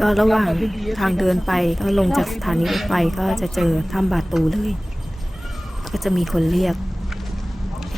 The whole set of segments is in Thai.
ก็ระหว่างทางเดินไปก็ลงจากสถานีรถไฟก็จะเจอถ้ำบาตูเลย ก็จะมีคนเรียก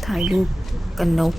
ถ่ายรูปกันนก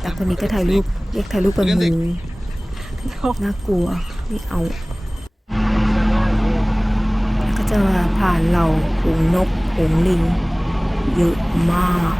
แต่คนนี้ก็ถ่ายรูปเรียกถ่ายรูปกับงูน่ากลัวไม่เอาแล้วก็จะผ่านเราหงนกหงลิง เยอะมาก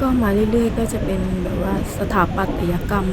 ก็มาเรื่อยๆ ก็จะเป็นแบบว่าสถาปัตยกรรม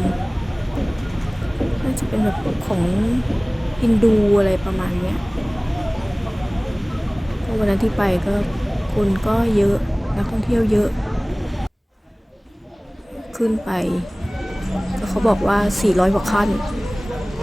น่าจะเป็นแบบของฮินดูอะไรประมาณเนี้ยก็วันนั้นที่ไปก็คนก็เยอะนักท่องเที่ยวเยอะ ขึ้นไป เขาบอกว่า 400กว่าขั้น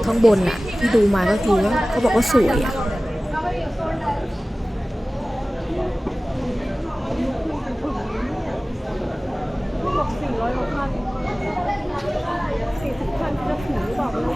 ข้างบนน่ะที่ดูมาก็คือว่าเขาบอกว่าสวยอะบอกสี่ร้อยกว่าพันสี่สิบพันจะถึงหรือเปล่าไม่รู้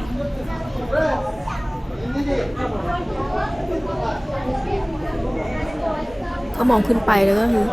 ก็มองขึ้นไปแล้วก็คือ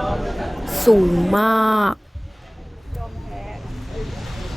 สูงมาก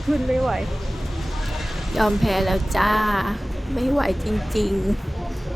ขึ้นไม่ไหว ยอมแพ้แล้วจ้า ไม่ไหวจริง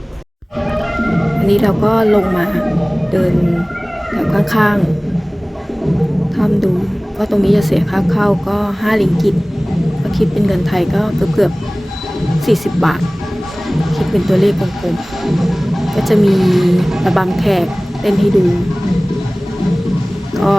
ๆ อันนี้เราก็ลงมาเดินแถวข้างๆทำดูก็ตรงนี้จะเสียค่าเข้าก็ 5 ลิงกิตก็คิดเป็นเงินไทยก็เกือบๆ40 บาท คิดเป็นตัวเลขกลมๆ ก็จะมีระบำแขกเต้นให้ดู ก็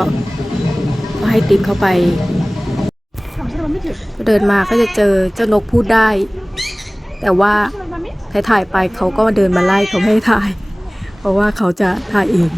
ก็ให้ติปเข้าไป เดินมาก็จะเจอเจ้านกพูดได้ แต่ว่าฉันมันไม่ถ่ายไปเขาก็เดินมาไล่เขาไม่ถ่าย เพราะว่าเขาจะถ่ายเอง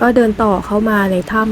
ก็เดินต่อเข้ามาในถ้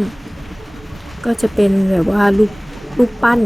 ำก็จะเป็นแบบว่ารูปรูปปั้น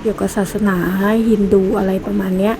เกี่ยวกับศาสนาฮินดูอะไรประมาณเนี้ย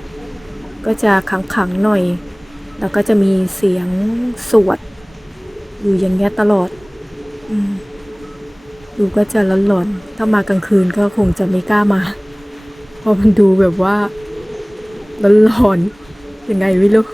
ก็จะขังๆหน่อย แล้วก็จะมีเสียงสวด อยู่อย่างเงี้ยตลอด อืม ดูก็จะร้อนๆถ้ามากลางคืนก็คงจะไม่กล้ามา เพราะมันดูแบบว่าร้อนๆยังไงไม่รู้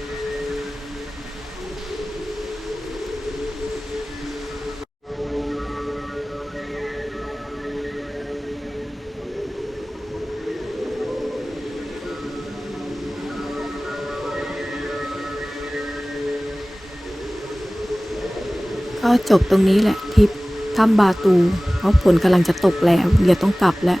ก็จบตรงนี้แหละทิปถ้ำบาตูเพราะฝนกำลังจะตกแล้วเดี๋ยวต้องกลับแล้ว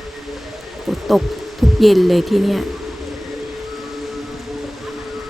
ฝนตกทุกเย็นเลยที่เนี่ย